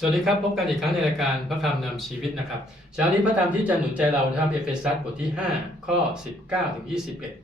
สวัสดีครับ พบกันอีกครั้งในรายการพระคำนำชีวิตนะครับเช้านี้พระธรรมที่จะหนุนใจเรานะครับเอเฟซัสบทที่ 5 ข้อ 19ถึง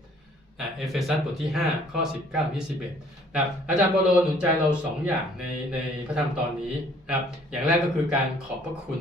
21นะเอเฟซัสบทที่ 5 ข้อ 19ถึง21นะครับอาจารย์เปโลหนุนใจเรา 2 อย่างในในพระธรรมตอนนี้นะครับอย่างแรกก็คือการขอบพระคุณ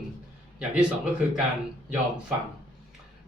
อย่างที่ 2 ก็คือการยอมฟัง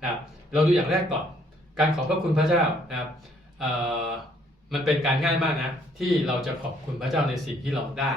นะครับเราดูอย่างแรกก่อนการขอบพระคุณพระเจ้านะครับมันเป็นการง่ายมากนะที่เราจะขอบคุณพระเจ้าในสิ่งที่เราได้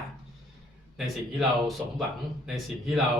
ในสิ่งที่เราสมหวังในสิ่งที่เรา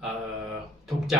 เอ่อถูกใจ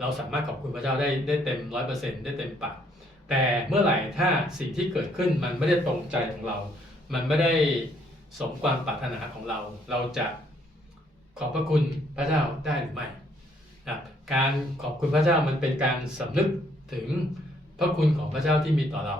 เราสามารถขอบคุณพระเจ้าได้ได้เต็มร้อยเปอร์เซ็นต์ได้เต็มปากแต่เมื่อไหร่ถ้าสิ่งที่เกิดขึ้นมันไม่ได้ตรงใจของเรา มันไม่ได้สมความปรารถนาของเรา เราจะขอบพระคุณพระเจ้าได้หรือไม่นะการขอบคุณพระเจ้ามันเป็นการสำนึกถึงพระคุณของพระเจ้าที่มีต่อเรา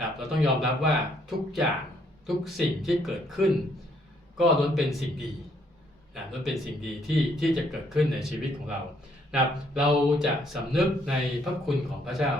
นะเราต้องยอมรับว่าทุกอย่างทุกสิ่งที่เกิดขึ้น ก็ล้วนเป็นสิ่งดีนะล้วนเป็นสิ่งดีที่ที่จะเกิดขึ้นในชีวิตของเรานะเราจะสำนึกในพระคุณของพระเจ้า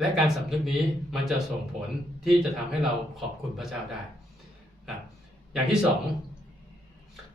และการสำนึกนี้มันจะส่งผลที่จะทำให้เราขอบคุณพระเจ้าได้นะอย่างที่สอง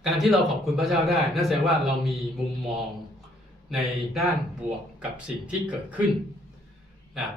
การที่เราขอบคุณพระเจ้าได้นั่นแสดงว่าเรามีมุมมองในด้านบวกกับสิ่งที่เกิดขึ้นนะ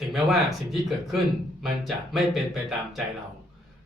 ถึงแม้ว่าสิ่งที่เกิดขึ้นมันจะไม่เป็นไปตามใจเรา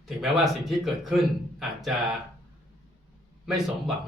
ถึงแม้ว่าสิ่งที่เกิดขึ้นอาจจะไม่สมหวัง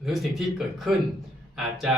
หรือสิ่งที่เกิดขึ้น อาจจะ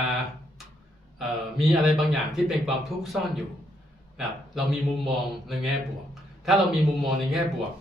มีอะไรบางอย่างที่เป็นความทุกข์ซ่อนอยู่นะครับเรามีมุมมองในแง่บวก ถ้าเรามีมุมมองในแง่บวก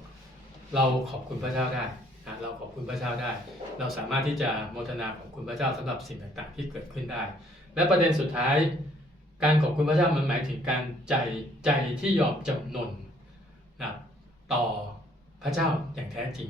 เราขอบคุณพระเจ้าได้นะเราขอบคุณพระเจ้าได้ เราสามารถที่จะโมทนาขอบคุณพระเจ้าสำหรับสิ่งต่างๆ ที่เกิดขึ้นได้ และประเด็นสุดท้าย การขอบคุณพระเจ้ามันหมายถึงการใจใจที่ยอมจำนนนะต่อ พระเจ้าอย่างแท้จริง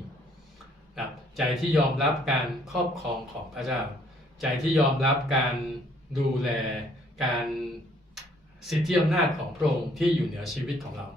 นะใจที่ยอมรับการครอบครองของพระเจ้า ใจที่ยอมรับการดูแลการสิทธิอำนาจของพระองค์ที่อยู่เหนือชีวิตของเรา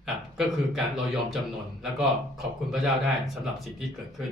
นะครับก็คือการเรายอมจำนนแล้วก็ขอบคุณพระเจ้าได้สำหรับสิ่งที่เกิดขึ้น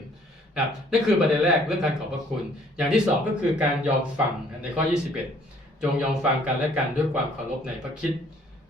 นะนั่นคือประเด็นแรกเรื่องการขอบพระคุณ อย่างที่สองก็คือการยอมฟังในข้อ 21 จงยอมฟังกันและกันด้วยความเคารพในพระคิด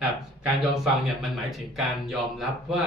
นะการยอมฟังเนี่ยมันหมายถึงการยอมรับว่า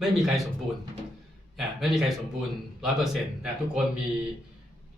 ไม่มีใครสมบูรณ์นะไม่มีใครสมบูรณ์ร้อยเปอร์เซ็นต์นะทุกคนมี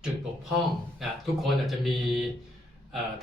จุดบกพร่องนะทุกคนอาจจะมี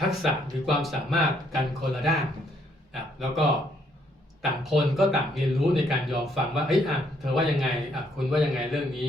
ทักษะหรือความสามารถกันคนละด้านนะแล้วก็ต่างคนก็ต่างเรียนรู้ในการยอมฟังว่าเอ้ยอะเธอว่ายังไงอะคุณว่ายังไงเรื่องนี้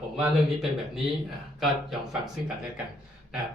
ผมว่าเรื่องนี้เป็นแบบนี้อะก็ยอมฟังซึ่งกันและกันนะครับ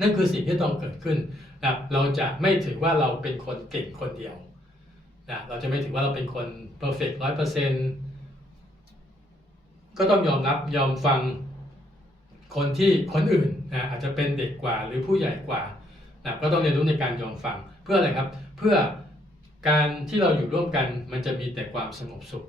นั่นคือสิ่งที่ต้องเกิดขึ้นนะครับเราจะไม่ถือว่าเราเป็นคนเก่งคนเดียว นะเราจะไม่ถือว่าเราเป็นคน perfect ร้อยเปอร์เซ็นต์ก็ต้องยอมรับยอมฟังคนที่คนอื่นนะอาจจะเป็นเด็กกว่าหรือผู้ใหญ่กว่านะก็ต้องเรียนรู้ในการยอมฟังเพื่ออะไรครับ เพื่อการที่เราอยู่ร่วมกันมันจะมีแต่ความสงบสุข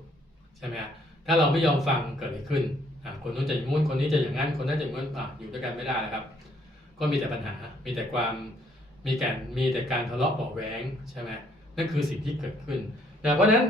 ใช่ไหมฮะถ้าเราไม่ยอมฟังเกิดอะไรขึ้นอะคนนู้นจะอย่างงู้นคนนี้จะอย่างนั้นคนนั้นจะอย่างงู้นอยู่ด้วยกันไม่ได้นะครับ ก็มีแต่ปัญหา มีแต่ความมีแการมีแต่การทะเลาะเบาะแวงใช่ไหม นั่นคือสิ่งที่เกิดขึ้นนะเพราะฉะนั้น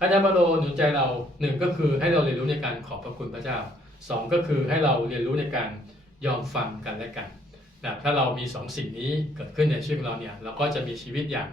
อาจารย์ปาโลหนุนใจเราหนึ่งก็คือให้เราเรียนรู้ในการขอบพระคุณพระเจ้าสองก็คือให้เราเรียนรู้ในการยอมฟังกันและกันนะถ้าเรามีสองสิ่งนี้เกิดขึ้นในชีวิตเราเนี่ยเราก็จะมีชีวิตอย่าง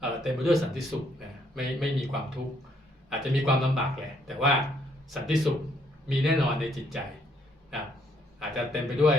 เเต็มไปด้วยสันติสุขนะไม่ไม่มีความทุกข์อาจจะมีความลำบากแหละแต่ว่าสันติสุขมีแน่นอนในจิตใจนะอาจจะเต็มไปด้วย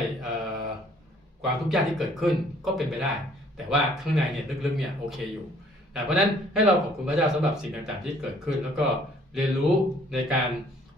ความทุกข์ยากที่เกิดขึ้นก็เป็นไปได้ แต่ว่าข้างในเนี่ยลึกๆเนี่ยโอเคอยู่ นะเพราะฉะนั้นให้เราขอบคุณพระเจ้าสำหรับสิ่งต่างๆ ที่เกิดขึ้น แล้วก็เรียนรู้ในการ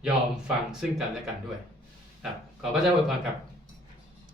ยอมฟังซึ่งกันและกันด้วยนะขอพระเจ้าอวยพรครับ